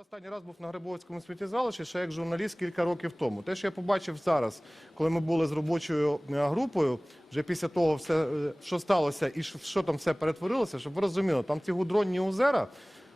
Останній раз був на Грибовицькому сміттєзвалищі ще як журналіст кілька років тому. Те, що я побачив зараз, коли ми були з робочою е, групою, вже після того, все, е, що сталося і що- там все перетворилося, щоб ви розуміли, там ці гудронні озера.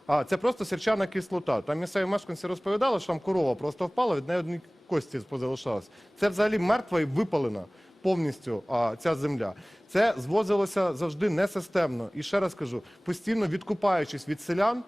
А це просто сірчана кислота. Там місцеві мешканці розповідали, що там корова просто впала, від неї одні кості позалишалось. Це взагалі мертва і випалена повністю а, ця земля. Це звозилося завжди несистемно. І ще раз кажу, постійно відкупаючись від селян,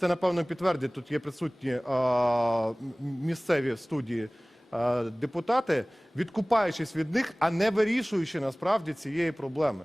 це напевно підтвердять. Тут є присутні а, місцеві студії а, депутати, відкупаючись від них, а не вирішуючи насправді цієї проблеми.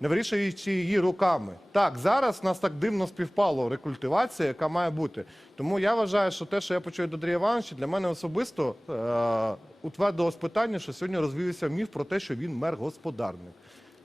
Не вирішуючи її руками. Так, зараз нас так дивно співпало рекультивація, яка має бути. Тому я вважаю, що те, що я почув від Андрія Івановича, для мене особисто е- утвердилось питання, що сьогодні розвівся міф про те, що він мер-господарник.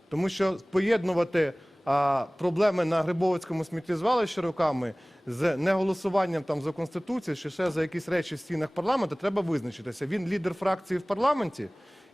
Тому що поєднувати а, проблеми на Грибовицькому сміттєзвалищі роками з неголосуванням там за конституцію, чи ще за якісь речі в стінах парламенту, треба визначитися. Він лідер фракції в парламенті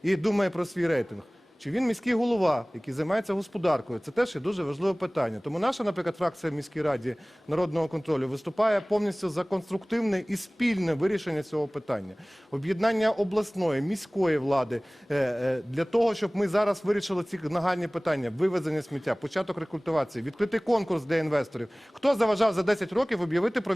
і думає про свій рейтинг. Чи він міський голова, який займається господаркою? Це теж є дуже важливе питання. Тому наша, наприклад, фракція в міській раді народного контролю виступає повністю за конструктивне і спільне вирішення цього питання. Об'єднання обласної, міської влади е, е, для того, щоб ми зараз вирішили ці нагальні питання: вивезення сміття, початок рекультивації, відкритий конкурс для інвесторів. Хто заважав за 10 років об'явити про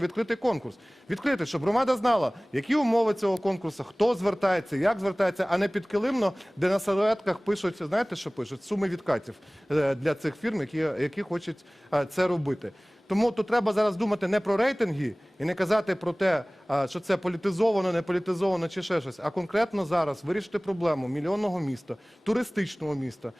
відкритий конкурс? Відкрити, щоб громада знала, які умови цього конкурсу, хто звертається, як звертається, а не підкилимно, де на серветках пишуть, знаєте, що пишуть? Суми відкатів е, для цих фірм, які, які хочуть е, це робити. Тому тут треба зараз думати не про рейтинги і не казати про те, що це політизовано, не політизовано чи ще щось, а конкретно зараз вирішити проблему мільйонного міста, туристичного міста,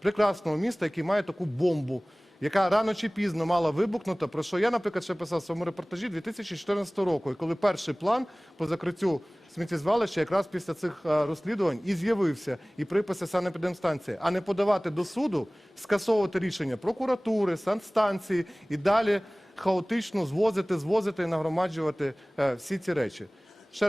прекрасного міста, який має таку бомбу, яка рано чи пізно мала вибухнути. Про що я, наприклад, ще писав в своєму репортажі 2014 року, і коли перший план по закриттю сміттєзвалища якраз після цих розслідувань і з'явився, і приписи санепідемстанції, а не подавати до суду, скасовувати рішення прокуратури, санстанції і далі хаотично звозити, звозити і нагромаджувати е, всі ці речі. Ще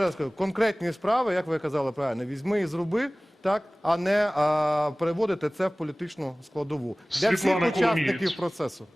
раз кажу, конкретні справи, як ви казали правильно, візьми і зроби, так, а не а, переводити це в політичну складову. Для всіх учасників процесу.